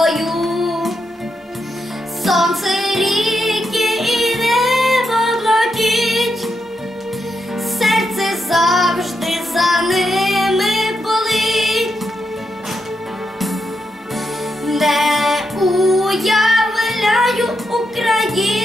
тобою. Сонце ріки і небо блакить, серце завжди за ними болить. Не уявляю України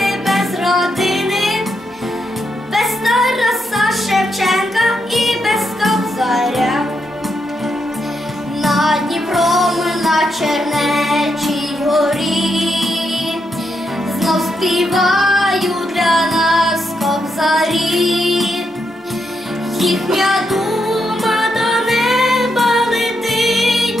їхня дума до неба летить,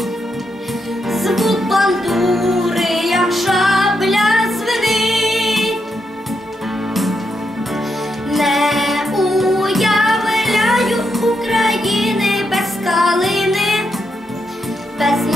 звук бандури, як шабля звенить. Не уявляю України без калини, без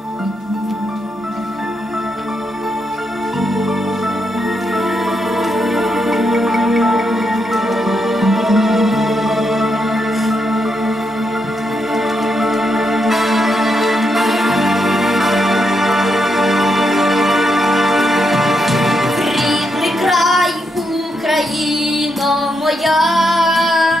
Україно моя,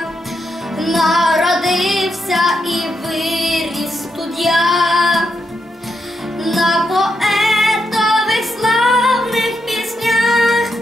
народився і виріс тут я, на поетових славних піснях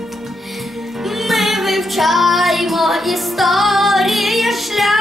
ми вивчаємо історію шлях.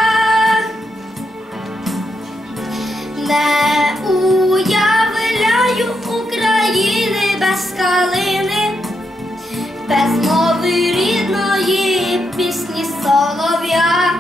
Солов'я.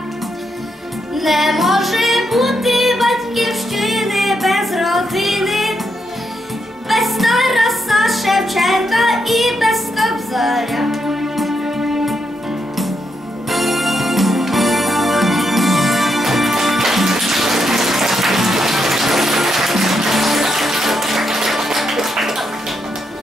Не може бути